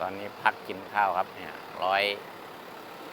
ตอนนี้พักกินข้าวครับเนี่ยร้อย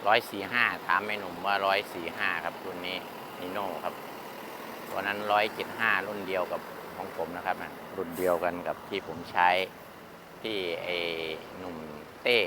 ร้อยสี่ห้าถามแม่หนุ่มว่าร้อยสี่ห้าครับรุ่นนี้นิโน่ครับตัวนั้นร้อยเจ็ดห้ารุ่นเดียวกับของผมนะครับนะรุ่นเดียวกันกับที่ผมใช้ที่ไอ้หนุ่มเต้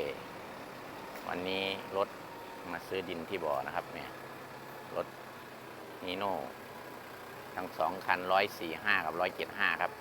วันนี้รถมาซื้อดินที่บ่อนะครับเนี่ยรถนีโน่ทั้งสองคันร้อยสี่ห้ากับร้อยเจ็ดห้าครับ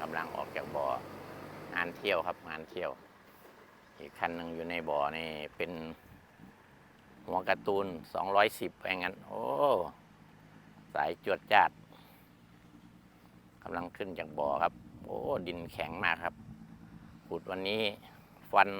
กำลังออกจากบ่อ งานเที่ยวครับงานเที่ยว อีกคันหนึ่งอยู่ในบ่อนี่เป็นหัวการ์ตูนสองร้อยสิบไปงั้น โอ้ สายจวดจาดกำลังขึ้นจากบ่อครับ โอ้ ดินแข็งมากครับขุดวันนี้ฟัน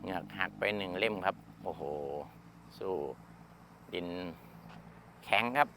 เหงือกหักไปหนึ่งเล่มครับ โอ้โห สู้ ดินแข็งครับ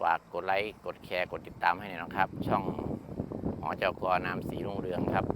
ฝากกดไลค์ กดแชร์ กดติดตามให้หน่อยนะครับ ช่อง อเจ้ากอนามสีรุ่งเรืองครับ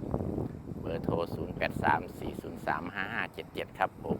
เบอร์โทร 0 8 3 4 0 3 5 5 7 7 ครับผม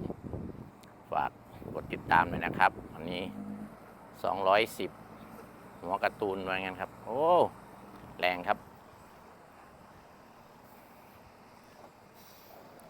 ฝากกดติดตามด้วยนะครับ อันนี้ 210 หัวการ์ตูนว่างั้นครับ โอ้ แรงครับ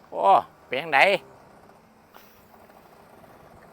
โอ้เป็นยังไง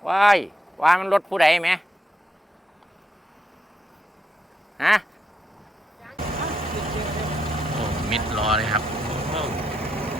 ว้ายว่ามันรถผู้ใดไหมฮะ โอ้ มิด รอเลยครับ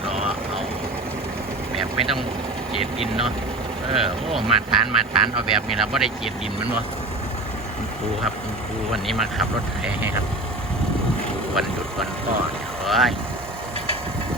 รอเอาแบบไม่ต้องเจียดดินเนาะเออโอ้มาตรฐานมาตรฐานเอาแบบนี้เราไม่ได้เจียดดินมันวะคุณครูครับคุณครูวันนี้มาขับรถไถให้ครับวันหยุดวันพ่อเนี่ยเอ้ย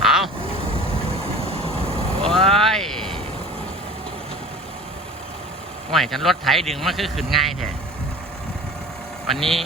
เอาโอ้ยห่วยฉันรถไถดึงมันคือขึ้นง่ายแท้วันนี้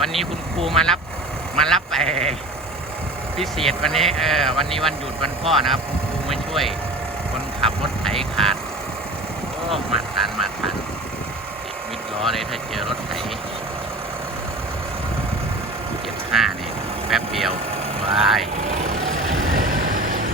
วันนี้คุณครูมารับมารับไอ พิเศษวันนี้เออวันนี้วันหยุดวันพ่อนะครับคุณครูมาช่วย คนขับรถไถขาดโอ้มาทันมาทันติดมิดล้อเลยถ้าเจอรถไถเจ็ดห้าเนี่ยแป๊บเดียววาย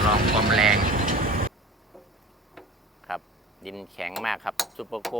ลองความแรง ครับดินแข็งมากครับซูเปอร์โก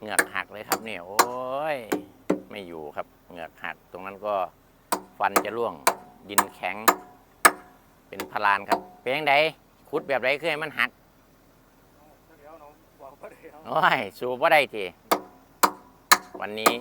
เหงือกหักเลยครับเนี่ยโอ้ยไม่อยู่ครับเหงือกหักตรงนั้นก็ฟันจะร่วง ดินแข็ง เป็นพลานครับ เป็นยังไงขุดแบบไรคือให้มันหักโอ้ยสูบว่าได้ทีวันนี้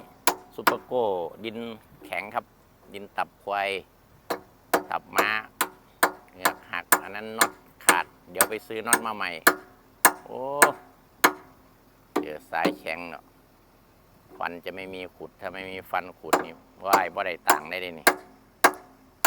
ซูเปอร์โก้ดินแข็งครับ ดินตับควายตับม้าเหงือกหักอันนั้นน็อตขาด เดี๋ยวไปซื้อน็อตมาใหม่ โอ้เจอสายแข็งเนาะฟันจะไม่มีขุดถ้าไม่มีฟันขุดนี่ว่ายบ่ได้ต่างได้เลยนี่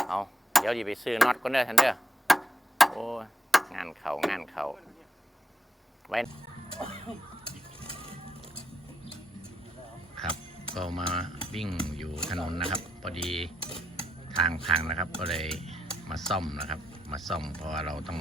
เอาเดี๋ยวดีไปซื้อน็อตก็เด้อทันเด้อโอ้ยงานเขางานเขาไว้ครับก็มาวิ่งอยู่ถนนนะครับพอดีทางพังนะครับ ก็เลยมาซ่อมนะครับ มาซ่อมเพราะว่าเราต้อง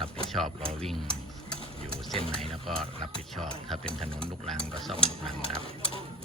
รับผิดชอบเราวิ่งอยู่เส้นไหนแล้วก็รับผิดชอบ ถ้าเป็นถนนลูกรังก็ซ่อมลูกรังครับ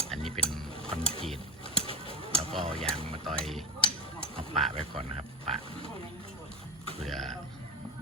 อันนี้เป็นคอนกรีตแล้วก็ยางมาต่อย เอาปะไว้ก่อนนะครับ ปะเผื่อ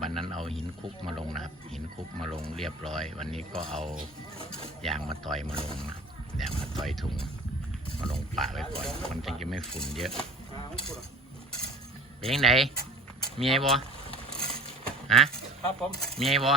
วันนั้นเอาหินคุกมาลงนะครับ หินคุกมาลงเรียบร้อย วันนี้ก็เอายางมาต่อยมาลงนะครับยางมาต่อยถุงมาลงปะไว้ก่อน มันจึงจะไม่ฝุ่นเยอะเป็นยังไงมีไอ้บ่ฮะครับผมมีไอ้บ่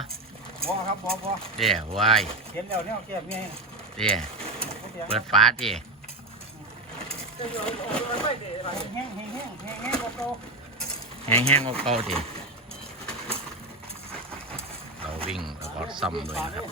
บอครับบอบอเดี๋ยววายเห็นแล้วเนี่ยแก้มเนี่ยเดี๋ยวบ่สียงเปิดฟ้าดิ แห้งแห้งแห้งแห้งแห้งโตแห้งๆก็เก่าดิเราวิ่งแล้วก็ซ่อมด้วยนะครับ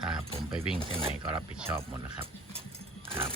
ถ้าผมไปวิ่งที่ไหนก็รับผิดชอบหมดนะครับ ครับ